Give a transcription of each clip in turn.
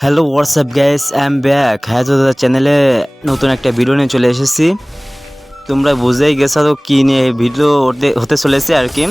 Hello WhatsApp guys am back হ্যাঁ তো দাদা চ্যানেলে নতুন একটা ভিডিও নিয়ে চলে এসেছি। তোমরা বুঝেই গেছো তো কী নিয়ে ভিডিও হতে চলেছে আর কি।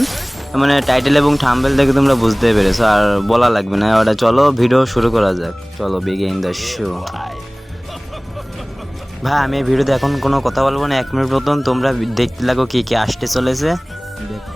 মানে টাইটেল এবং থাম্বেল দেখে তোমরা বুঝতে পেরেছ। আর বলা লাগবে না। ওটা চলো ভিডিও শুরু করা যাক। চলো বিগিন দ্য শো ভাই, আমি এই ভিডিওতে এখন কোনো কথা বলব না। এক মিনিট প্রথম তোমরা দেখতে লাগো কী কী আসতে চলেছে। দেখো।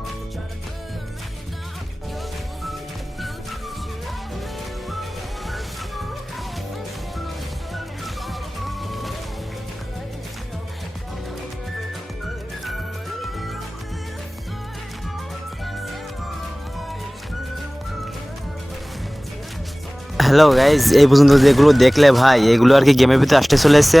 হ্যালো গাইজ এই পর্যন্ত যেগুলো দেখলে ভাই, এগুলো আর কি গেমের ভিতরে আসতে চলেছে।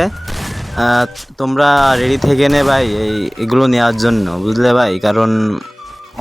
তোমরা রেডি থেকে নে ভাই এই, এগুলো নেওয়ার জন্য, বুঝলে ভাই? কারণ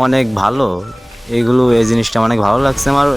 অনেক ভালো। এগুলো, এই জিনিসটা অনেক ভালো লাগছে আমার।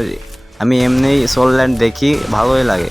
আমি এমনি সোলল্যান্ড দেখি, ভালোই লাগে।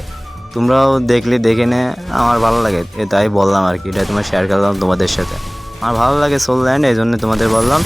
তোমরাও দেখলে, দেখে নে, আমার ভালো লাগে। তাই বললাম আর কি এটা তোমার শেয়ার করলাম তোমাদের সাথে। আমার ভালো লাগে সোলল্যান্ড এই জন্য তোমাদের বললাম।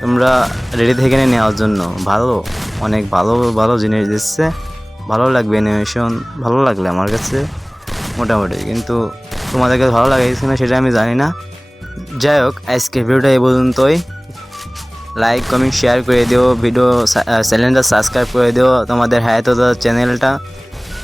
তোমরা রেডি থেকে নেওয়ার জন্য। ভালো, অনেক ভালো ভালো জিনিস দিচ্ছে। ভালো লাগবে অ্যানিমেশন ভালো লাগলে আমার কাছে, মোটামুটি। কিন্তু তোমাদের কাছে ভালো লাগে কিনা সেটা আমি জানি না। যাই হোক, আজকে ভিডিওটা এই পর্যন্তই। লাইক কমেন্ট শেয়ার করে দিও ভিডিও চ্যানেলটা সাবস্ক্রাইব করে দিও, তোমাদের হ্যাঁ তো চ্যানেলটা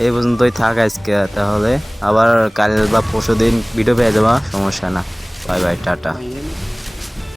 এই পর্যন্তই থাক আজকে, তাহলে আবার কাল বা পরশু দিন ভিডিও পেয়ে যাবা, সমস্যা না। Bye bye ta-ta.